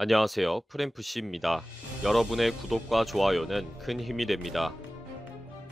안녕하세요. 프램프씨입니다. 여러분의 구독과 좋아요는 큰 힘이 됩니다.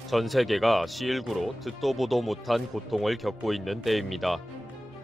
전 세계가 C19로 듣도 보도 못한 고통을 겪고 있는 때입니다.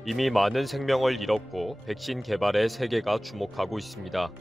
이미 많은 생명을 잃었고 백신 개발에 세계가 주목하고 있습니다.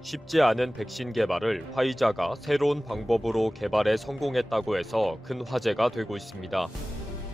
쉽지 않은 백신 개발을 화이자가 새로운 방법으로 개발에 성공했다고 해서 큰 화제가 되고 있습니다.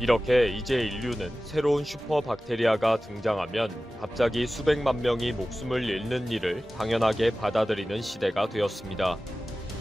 이렇게 이제 인류는 새로운 슈퍼 박테리아가 등장하면 갑자기 수백만 명이 목숨을 잃는 일을 당연하게 받아들이는 시대가 되었습니다.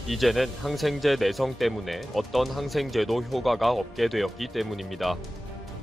이제는 항생제 내성 때문에 어떤 항생제도 효과가 없게 되었기 때문입니다.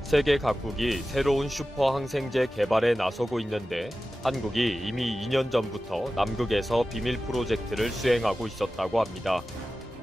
세계 각국이 새로운 슈퍼 항생제 개발에 나서고 있는데 한국이 이미 2년 전부터 남극에서 비밀 프로젝트를 수행하고 있었다고 합니다.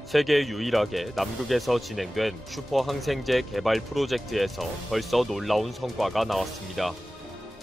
세계 유일하게 남극에서 진행된 슈퍼 항생제 개발 프로젝트에서 벌써 놀라운 성과가 나왔습니다.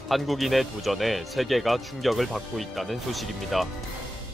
한국인의 도전에 세계가 충격을 받고 있다는 소식입니다.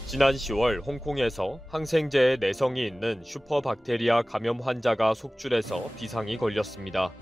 지난 10월 홍콩에서 항생제에 내성이 있는 슈퍼박테리아 감염 환자가 속출해서 비상이 걸렸습니다.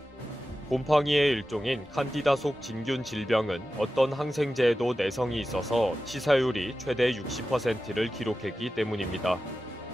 곰팡이의 일종인 칸디다 속 진균 질병은 어떤 항생제에도 내성이 있어서 치사율이 최대 60%를 기록했기 때문입니다.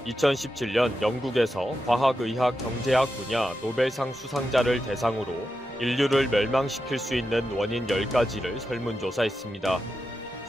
2017년 영국에서 과학의학 경제학 분야 노벨상 수상자를 대상으로 인류를 멸망시킬 수 있는 원인 10가지를 설문조사했습니다.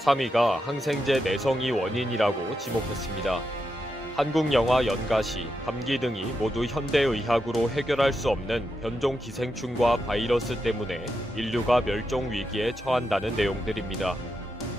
3위가 항생제 내성이 원인이라고 지목했습니다. 한국 영화 연가시, 감기 등이 모두 현대의학으로 해결할 수 없는 변종 기생충과 바이러스 때문에 인류가 멸종 위기에 처한다는 내용들입니다.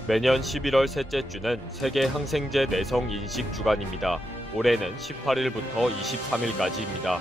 매년 11월 셋째 주는 세계 항생제 내성 인식 주간입니다. 올해는 18일부터 23일까지입니다.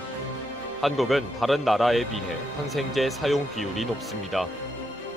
한국은 다른 나라에 비해 항생제 사용 비율이 높습니다.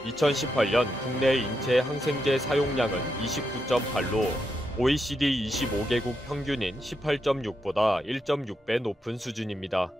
2018년 국내 인체 항생제 사용량은 29.8로 OECD 25개국 평균인 18.6보다 1.6배 높은 수준입니다.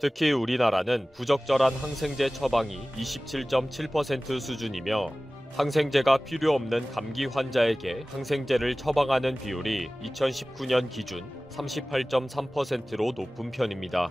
특히 우리나라는 부적절한 항생제 처방이 27.7% 수준이며 항생제가 필요 없는 감기 환자에게 항생제를 처방하는 비율이 2019년 기준 38.3%로 높은 편입니다.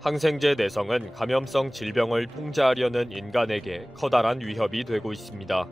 항생제 내성은 감염성 질병을 통제하려는 인간에게 커다란 위협이 되고 있습니다.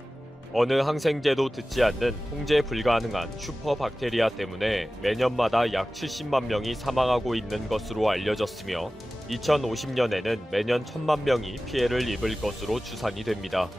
어느 항생제도 듣지 않는 통제 불가능한 슈퍼박테리아 때문에 매년마다 약 70만 명이 사망하고 있는 것으로 알려졌으며 2050년에는 매년 1000만 명이 피해를 입을 것으로 추산이 됩니다.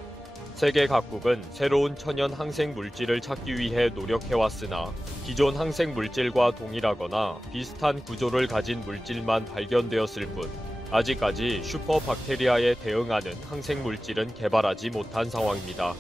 세계 각국은 새로운 천연 항생 물질을 찾기 위해 노력해왔으나 기존 항생 물질과 동일하거나 비슷한 구조를 가진 물질만 발견되었을 뿐 아직까지 슈퍼박테리아에 대응하는 항생 물질은 개발하지 못한 상황입니다.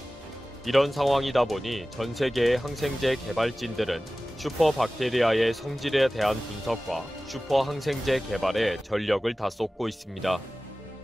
이런 상황이다 보니 전 세계의 항생제 개발진들은 슈퍼박테리아의 성질에 대한 분석과 슈퍼 항생제 개발에 전력을 다 쏟고 있습니다.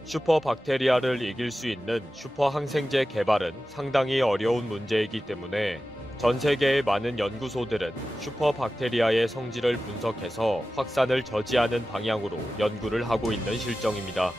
슈퍼박테리아를 이길 수 있는 슈퍼 항생제 개발은 상당히 어려운 문제이기 때문에 전 세계의 많은 연구소들은 슈퍼박테리아의 성질을 분석해서 확산을 저지하는 방향으로 연구를 하고 있는 실정입니다.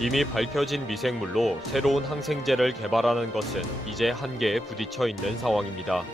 이미 밝혀진 미생물로 새로운 항생제를 개발하는 것은 이제 한계에 부딪혀 있는 상황입니다.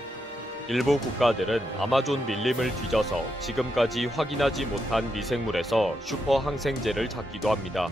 일부 국가들은 아마존 밀림을 뒤져서 지금까지 확인하지 못한 미생물에서 슈퍼 항생제를 찾기도 합니다.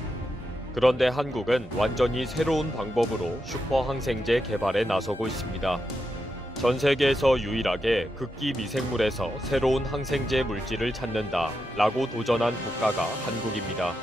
그런데 한국은 완전히 새로운 방법으로 슈퍼 항생제 개발에 나서고 있습니다. 전 세계에서 유일하게 극기 미생물에서 새로운 항생제 물질을 찾는다 라고 도전한 국가가 한국입니다.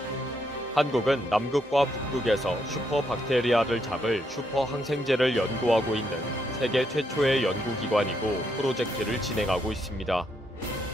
한국은 남극과 북극에서 슈퍼박테리아를 잡을 슈퍼 항생제를 연구하고 있는 세계 최초의 연구기관이고 프로젝트를 진행하고 있습니다.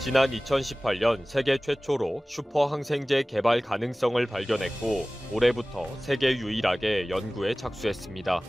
지난 2018년 세계 최초로 슈퍼 항생제 개발 가능성을 발견했고 올해부터 세계 유일하게 연구에 착수했습니다.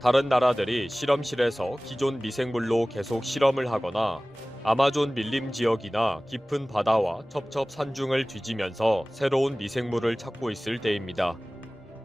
다른 나라들이 실험실에서 기존 미생물로 계속 실험을 하거나 아마존 밀림 지역이나 깊은 바다와 첩첩 산중을 뒤지면서 새로운 미생물을 찾고 있을 때입니다.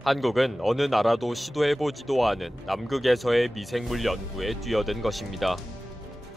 한국은 어느 나라도 시도해보지도 않은 남극에서의 미생물 연구에 뛰어든 것입니다.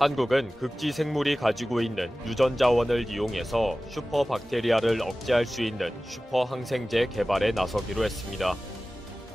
한국은 극지 생물이 가지고 있는 유전 자원을 이용해서 슈퍼 박테리아를 억제할 수 있는 슈퍼 항생제 개발에 나서기로 했습니다.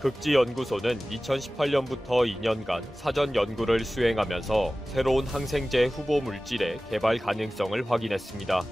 극지 연구소는 2018년부터 2년간 사전 연구를 수행하면서 새로운 항생제 후보 물질의 개발 가능성을 확인했습니다.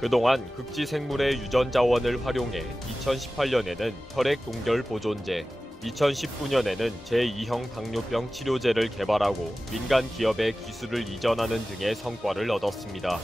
그동안 극지 생물의 유전 자원을 활용해 2018년에는 혈액 동결 보존제, 2019년에는 제2형 당뇨병 치료제를 개발하고 민간 기업에 기술을 이전하는 등의 성과를 얻었습니다.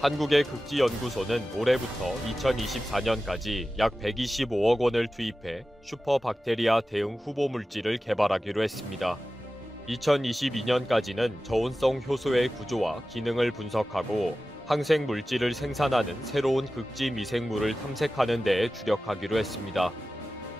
한국의 극지연구소는 올해부터 2024년까지 약 125억 원을 투입해 슈퍼박테리아 대응 후보 물질을 개발하기로 했습니다. 2022년까지는 저온성 효소의 구조와 기능을 분석하고 항생 물질을 생산하는 새로운 극지 미생물을 탐색하는 데에 주력하기로 했습니다.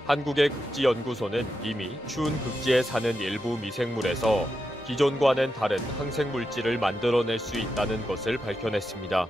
한국의 극지연구소는 이미 추운 극지에 사는 일부 미생물에서 기존과는 다른 항생 물질을 만들어낼 수 있다는 것을 밝혀냈습니다.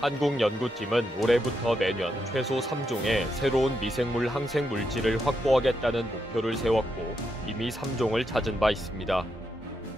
한국 연구팀은 올해부터 매년 최소 3종의 새로운 미생물 항생 물질을 확보하겠다는 목표를 세웠고 이미 3종을 찾은 바 있습니다.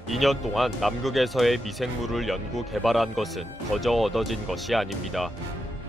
2년 동안 남극에서의 미생물을 연구 개발한 것은 거저 얻어진 것이 아닙니다.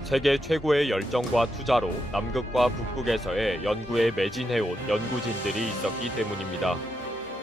세계 최고의 열정과 투자로 남극과 북극에서의 연구에 매진해온 연구진들이 있었기 때문입니다.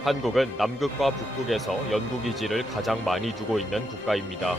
한국은 남극과 북극에서 연구기지를 가장 많이 두고 있는 국가입니다.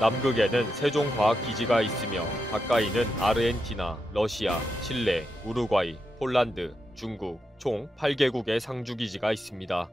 남극에는 세종과학기지가 있으며 가까이는 아르헨티나, 러시아, 칠레, 우루과이, 폴란드, 중국 총 8개국의 상주기지가 있습니다.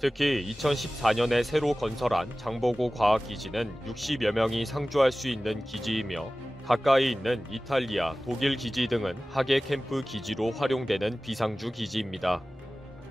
특히 2014년에 새로 건설한 장보고 과학기지는 60여 명이 상주할 수 있는 기지이며 가까이 있는 이탈리아, 독일 기지 등은 하계 캠프 기지로 활용되는 비상주 기지입니다.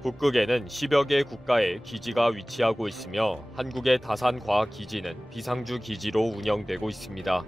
북극에는 10여 개 국가의 기지가 위치하고 있으며 한국의 다산과학기지는 비상주 기지로 운영되고 있습니다.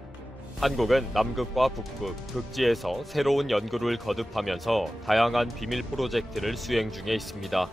한국은 남극과 북극, 극지에서 새로운 연구를 거듭하면서 다양한 비밀 프로젝트를 수행 중에 있습니다.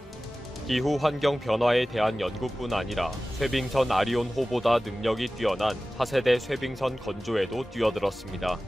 기후 환경 변화에 대한 연구뿐 아니라 쇠빙선 아리온호보다 능력이 뛰어난 차세대 쇠빙선 건조에도 뛰어들었습니다.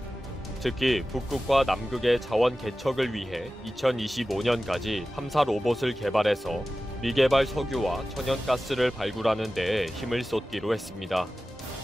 특히 북극과 남극의 자원 개척을 위해 2025년까지 탐사 로봇을 개발해서 미개발 석유와 천연가스를 발굴하는 데에 힘을 쏟기로 했습니다.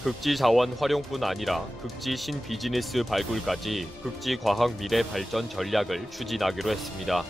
극지 자원 활용뿐 아니라 극지 신비즈니스 발굴까지 극지 과학 미래 발전 전략을 추진하기로 했습니다.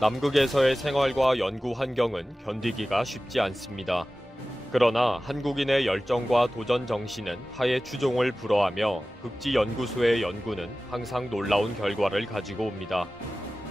남극에서의 생활과 연구 환경은 견디기가 쉽지 않습니다. 그러나 한국인의 열정과 도전 정신은 하의 추종을 불허하며 극지 연구소의 연구는 항상 놀라운 결과를 가지고 옵니다.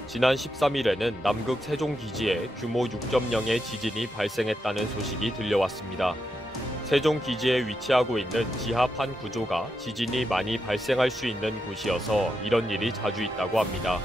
지난 13일에는 남극 세종기지에 규모 6.0의 지진이 발생했다는 소식이 들려왔습니다. 세종기지에 위치하고 있는 지하판 구조가 지진이 많이 발생할 수 있는 곳이어서 이런 일이 자주 있다고 합니다.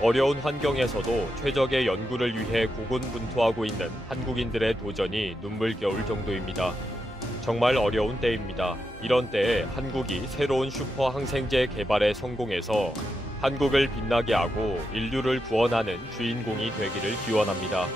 어려운 환경에서도 최적의 연구를 위해 고군분투하고 있는 한국인들의 도전이 눈물겨울 정도입니다. 정말 어려운 때입니다. 이런 때에 한국이 새로운 슈퍼 항생제 개발에 성공해서 한국을 빛나게 하고 인류를 구원하는 주인공이 되기를 기원합니다.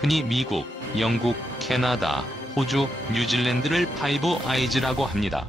흔히 미국, 영국, 캐나다, 호주, 뉴질랜드를 Five Eyes라고 합니다.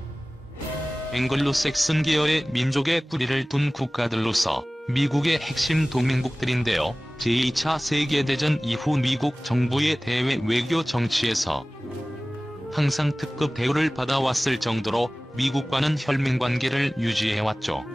앵글로색슨 계열의 민족의 뿌리를 둔 국가들로서 미국의 핵심 동맹국들인데요. 제2차 세계대전 이후 미국 정부의 대외 외교 정치에서 항상 특급 대우를 받아왔을 정도로 미국과는 혈맹관계를 유지해왔죠.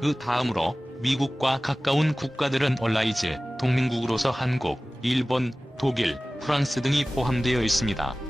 그 다음으로 미국과 가까운 국가들은 Allies, 동맹국으로서 한국, 일본, 독일, 프랑스 등이 포함되어 있습니다.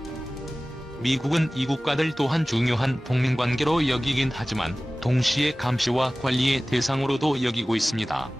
미국은 이 국가들 또한 중요한 동맹관계로 여기긴 하지만 동시에 감시와 관리의 대상으로도 여기고 있습니다.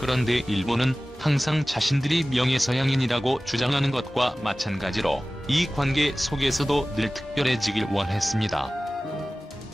그런데 일본은 항상 자신들이 명예서양인이라고 주장하는 것과 마찬가지로 이 관계 속에서도 늘 특별해지길 원했습니다.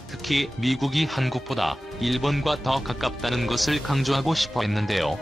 특히 미국이 한국보다 일본과 더 가깝다는 것을 강조하고 싶어 했는데요.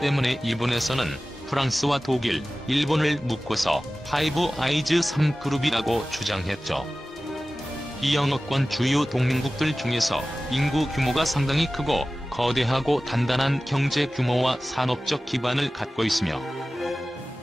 때문에 일본에서는 프랑스와 독일, 일본을 묶어서 파이브 아이즈 3그룹이라고 주장했죠. 이 영어권 주요 동맹국들 중에서 인구 규모가 상당히 크고 거대하고 단단한 경제 규모와 산업적 기반을 갖고 있으며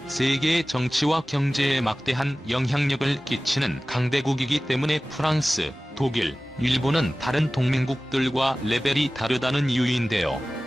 세계의 정치와 경제에 막대한 영향력을 끼치는 강대국이기 때문에 프랑스, 독일, 일본은 다른 동맹국들과 레벨이 다르다는 이유인데요.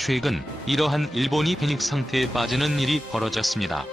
최근 이러한 일본이 패닉 상태에 빠지는 일이 벌어졌습니다.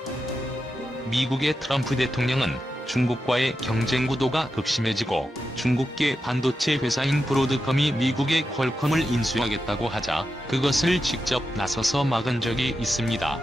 미국의 트럼프 대통령은 중국과의 경쟁 구도가 극심해지고 중국계 반도체 회사인 브로드컴이 미국의 퀄컴을 인수하겠다고 하자 그것을 직접 나서서 막은 적이 있습니다.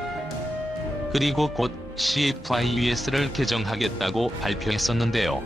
그리고 곧 CFIUS를 개정하겠다고 발표했었는데요.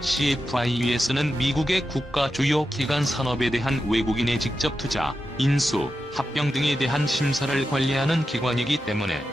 CFIUS는 미국의 국가 주요 기관 산업에 대한 외국인의 직접 투자, 인수, 합병 등에 대한 심사를 관리하는 기관이기 때문에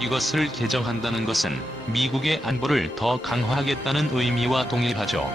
이것을 개정한다는 것은 미국의 안보를 더 강화하겠다는 의미와 동일하죠.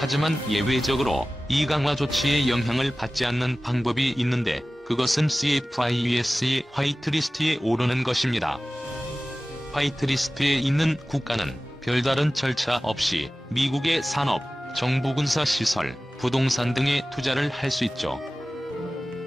하지만 예외적으로 이 강화 조치의 영향을 받지 않는 방법이 있는데 그것은 CFIUS의 화이트리스트에 오르는 것입니다. 화이트리스트에 있는 국가는 별다른 절차 없이 미국의 산업, 정부 군사 시설, 부동산 등에 투자를 할 수 있죠.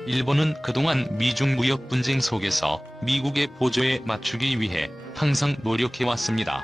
일본은 그동안 미중 무역 분쟁 속에서 미국의 보조에 맞추기 위해 항상 노력해왔습니다.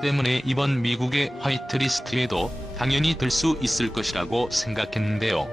때문에 이번 미국의 화이트리스트에도 당연히 들 수 있을 것이라고 생각했는데요.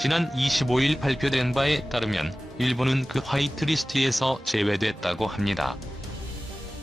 지난 25일 발표된 바에 따르면 일본은 그 화이트리스트에서 제외됐다고 합니다.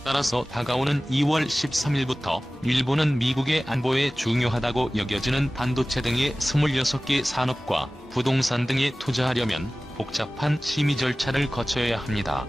따라서 다가오는 2월 13일부터 일본은 미국의 안보에 중요하다고 여겨지는 반도체 등의 26개 산업과 부동산 등에 투자하려면 복잡한 심의 절차를 거쳐야 합니다.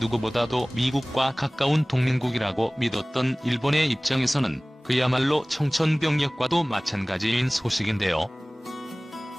누구보다도 미국과 가까운 동맹국이라고 믿었던 일본의 입장에서는 그야말로 청천벽력과도 마찬가지인 소식인데요.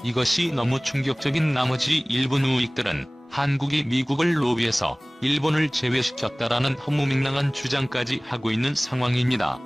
이것이 너무 충격적인 나머지 일본 우익들은 한국이 미국을 로비해서 일본을 제외시켰다라는 허무맹랑한 주장까지 하고 있는 상황입니다.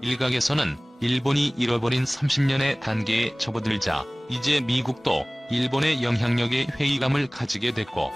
일각에서는 일본이 잃어버린 30년의 단계에 접어들자 이제 미국도 일본의 영향력에 회의감을 가지게 됐고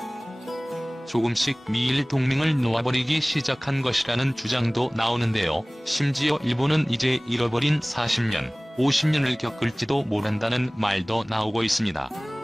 조금씩 미일 동맹을 놓아버리기 시작한 것이라는 주장도 나오는데요. 심지어 일본은 이제 잃어버린 40년, 50년을 겪을지도 모른다는 말도 나오고 있습니다.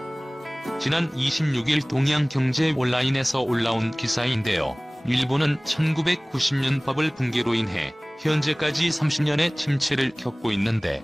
지난 26일 동양경제 온라인에서 올라온 기사인데요. 일본은 1990년 버블 붕괴로 인해 현재까지 30년의 침체를 겪고 있는데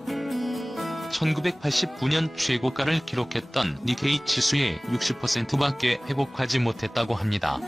1989년 최고가를 기록했던 니케이 지수의 60%밖에 회복하지 못했다고 합니다.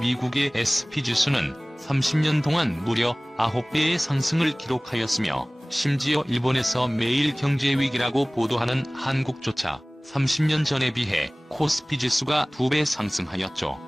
미국의 SP 지수는 30년 동안 무려 9배의 상승을 기록하였으며 심지어 일본에서 매일 경제위기라고 보도하는 한국조차 30년 전에 비해 코스피 지수가 2배 상승하였죠.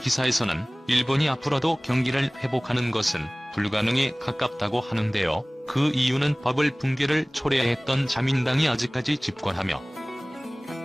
기사에서는 일본이 앞으로도 경기를 회복하는 것은 불가능에 가깝다고 하는데요. 그 이유는 버블 붕괴를 초래했던 자민당이 아직까지 집권하며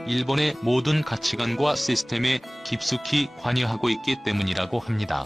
일본의 모든 가치관과 시스템에 깊숙이 관여하고 있기 때문이라고 합니다.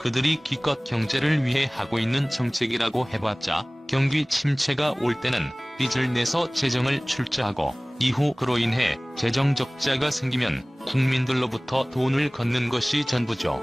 그들이 기껏 경제를 위해 하고 있는 정책이라고 해봤자 경기 침체가 올 때는 빚을 내서 재정을 출자하고 이후 그로 인해 재정 적자가 생기면 국민들로부터 돈을 걷는 것이 전부죠.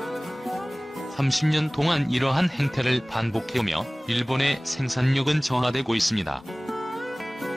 30년 동안 이러한 행태를 반복해오며 일본의 생산력은 저하되고 있습니다.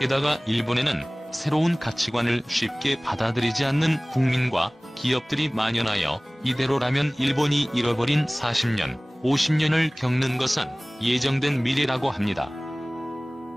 게다가 일본에는 새로운 가치관을 쉽게 받아들이지 않는 국민과 기업들이 만연하여 이대로라면 일본이 잃어버린 40년, 50년을 겪는 것은 예정된 미래라고 합니다.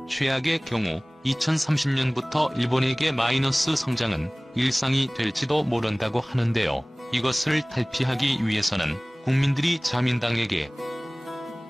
최악의 경우 2030년부터 일본에게 마이너스 성장은 일상이 될지도 모른다고 하는데요. 이것을 탈피하기 위해서는 국민들이 자민당에게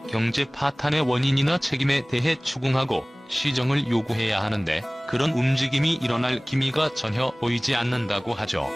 경제 파탄의 원인이나 책임에 대해 추궁하고 시정을 요구해야 하는데 그런 움직임이 일어날 기미가 전혀 보이지 않는다고 하죠.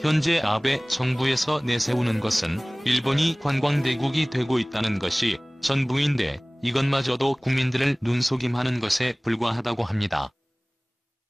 현재 아베 정부에서 내세우는 것은 일본이 관광대국이 되고 있다는 것이 전부인데 이것마저도 국민들을 눈속임하는 것에 불과하다고 합니다.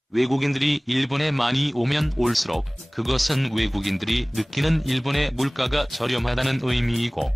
외국인들이 일본에 많이 오면 올수록 그것은 외국인들이 느끼는 일본의 물가가 저렴하다는 의미이고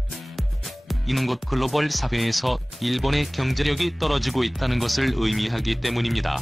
이는 곧 글로벌 사회에서 일본의 경제력이 떨어지고 있다는 것을 의미하기 때문입니다.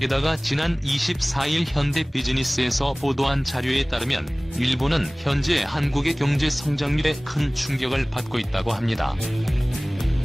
게다가 지난 24일 현대 비즈니스에서 보도한 자료에 따르면 일본은 현재 한국의 경제 성장률에 큰 충격을 받고 있다고 합니다.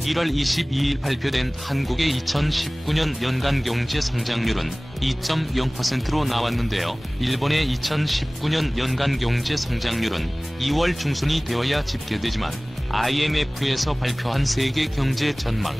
1월 22일 발표된 한국의 2019년 연간 경제 성장률은 2.0%로 나왔는데요. 일본의 2019년 연간 경제 성장률은 2월 중순이 되어야 집계되지만 IMF에서 발표한 세계 경제 전망에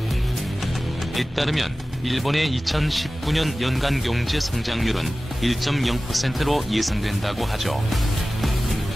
따르면 일본의 2019년 연간 경제 성장률은 1.0%로 예상된다고 하죠.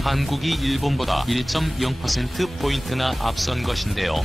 한국이 일본보다 1.0%포인트나 앞선 것인데요.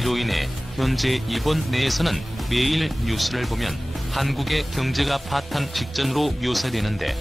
이로 인해 현재 일본 내에서는 매일 뉴스를 보면 한국의 경제가 파탄 직전으로 묘사되는데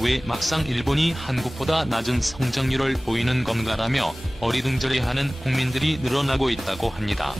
왜 막상 일본이 한국보다 낮은 성장률을 보이는 건가라며 어리둥절해하는 국민들이 늘어나고 있다고 합니다.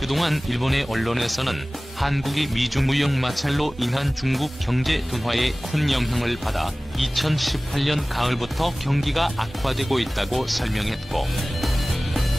그동안 일본의 언론에서는 한국이 미중 무역 마찰로 인한 중국 경제 둔화에 큰 영향을 받아 2018년 가을부터 경기가 악화되고 있다고 설명했고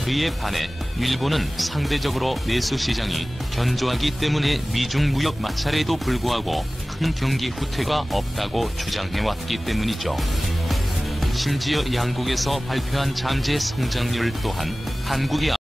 그에 반해 일본은 상대적으로 내수 시장이 견조하기 때문에 미중 무역 마찰에도 불구하고 큰 경기 후퇴가 없다고 주장해왔기 때문이죠. 심지어 양국에서 발표한 잠재 성장률 또한 한국이